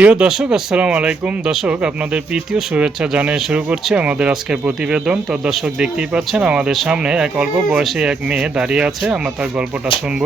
প্রিয় দর্শক আসসালামু আলাইকুম। দর্শক আপনাদের প্রীতীয় শুভেচ্ছা জানিয়ে শুরু করছি আমাদের আজকের প্রতিবেদন। তো দর্শক দেখতেই পাচ্ছেন আমাদের সামনে এক অল্প বয়সে এক মেয়ে দাঁড়িয়ে আছে। আমরা তার গল্পটা শুনব।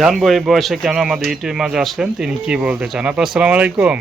জানব এই বয়সে কেন আমাদের ইউটিউবের মাঝে আসলেন তিনি কি বলতে চান? আপু আসসালামু আলাইকুম।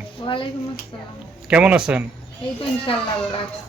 কেমন আছেন? এই তো ইনশাল্লাহ ভালো লাগছে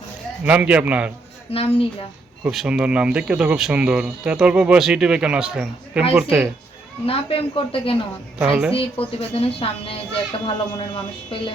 নাম কি আপনার? নাম নীলা। খুব সুন্দর নাম দেখতে তো খুব সুন্দর। তো এত অল্প বয়সে ইউটিউবে কেন আসলেন? প্রেম করতে? না প্রেম করতে কেন? তাহলে? প্রতিবেদনের সামনে যে একটা ভালো মনের মানুষ পেলে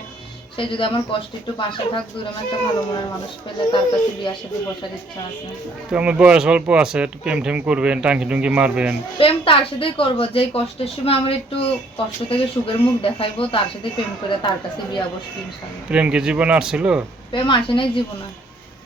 সে যদি আমার কষ্ট একটু পাশে থাক দূরম একটা ভালো মনের মানুষ পেলে তার কাছে বিয়ার সাথে বসার ইচ্ছা আছে। তো আমার বয়স অল্প আছে একটু প্রেম টেম করবেন টাঙ্কি টুঙ্কি মারবেন। প্রেম তার সাথেই করব যে কষ্টের সময় আমার একটু কষ্ট থেকে সুখের মুখ দেখাইবো তার সাথে প্রেম করে তার কাছে বিয়া বসবো ইনশাল্লাহ প্রেম কি জীবনে আসছিল? প্রেম আসে নাই জীবনে।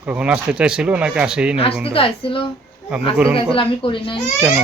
কখন আসতে চাইছিল নাকি আসেই না আসতে চাইছিল। আপনি গ্রহণ আমি করি নাই। কেন?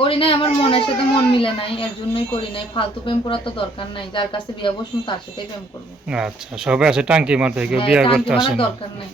করি নাই আমার মনের সাথে মন মিলে নাই এর জন্যই করি নাই। ফালতু প্রেম করার তো দরকার নাই যার কাছে বিয়া বসুন তার সাথেই প্রেম করব। আচ্ছা সবাই আছে টাঙ্কি মারতে কেউ বিয়ে করতে আসে না। দরকার নাই।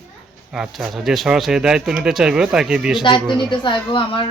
আচ্ছা আচ্ছা যে সরাসরি দায়িত্ব নিতে চাইবে তাকে বিয়ে সাথে দায়িত্ব নিতে চাইব আমার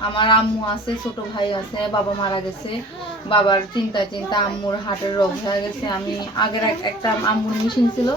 আমার আম্মু আছে, ছোট ভাই আছে, বাবা মারা গেছে। বাবার চিন্তা চিন্তা আম্মুর হাটের রোগ হয়ে গেছে। আমি আগের এক- একটা আম্মুর মেশিন ছিল,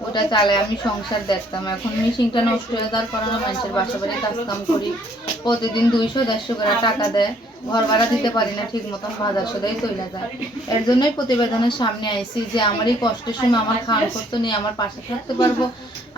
ওটা চালায় আমি সংসার দেখতাম। এখন মেশিনটা নষ্ট হয়ে যাওয়ার কারণে মানুষের বাসা বাড়ি কাজ কাম করি। প্রতিদিন দুইশো, দেড়শো করে টাকা দেয়। ঘর ভাড়া দিতে পারি না ঠিক মতন বাজার সদাই চলে যায়। এর জন্যই প্রতিবেদনের সামনে আইছি যে আমার এই কষ্টের সময় আমার খাওয়ান করতে নিয়ে আমার পাশে থাকতে পারব।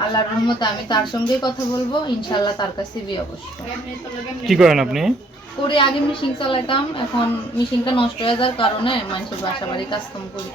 আল্লাহর রহমতে আমি তার সঙ্গেই কথা বলব ইনশাল্লাহ তার কাছে বিয়ে অবশ্য। কি করেন আপনি? করে আগে মেশিন চালাতাম এখন মেশিনটা নষ্ট হয়ে যাওয়ার কারণে মানুষের বাসা বাড়ি কাজ কাম করি।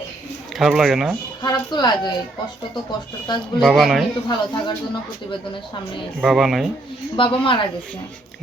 খারাপ লাগে না? খারাপ তো লাগে কষ্ট তো কষ্টের কাজ বলে বাবা নাই? একটু ভালো থাকার জন্য প্রতিবেদনের সামনে। বাবা নাই? বাবা মারা গেছে।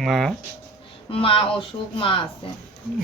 মা? মা অসুখ মা আছে।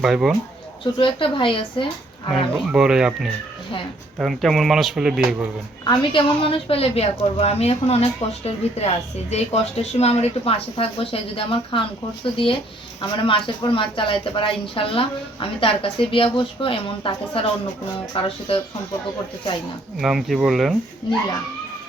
ভাই বোন ছোট একটা ভাই আছে মানে বড় আপনি? হ্যাঁ। তখন কেমন মানুষ পেলে বিয়ে করবেন? আমি কেমন মানুষ পেলে বিয়ে করব? আমি এখন অনেক কষ্টের ভিতরে আছি। যে কষ্টের সময় আমার একটু পাশে থাকব সে যদি আমার খান খরচ দিয়ে আমার মাসের পর মাস চালাইতে পারে ইনশাল্লাহ আমি তার কাছে বিয়ে বসবো এমন তাকে ছাড়া অন্য কোনো কারোর সাথে সম্পর্ক করতে চাই না। নাম কি বললেন? নীলা।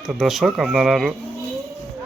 তো দর্শক আপনারা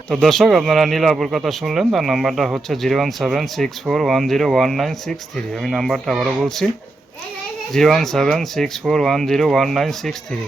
তো দর্শক, আপনারা নীলাপুর কথা শুনলেন, তার নাম্বারটা হচ্ছে zero one seven six four one zero one nine six three. আমি নাম্বারটা আবারও বলছি, zero one seven six four one zero one nine six three.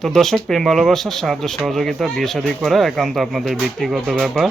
তো দর্শক, প্রেম ভালোবাসার সাহায্য, সহযোগিতা, বিয়ে শাদী করা একান্ত আপনাদের ব্যক্তিগত ব্যাপার।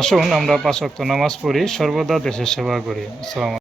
আসুন, আমরা পাঁচক্ত নামাজ পড়ি, সর্বদা দেশের সেবা করি। আসসালাম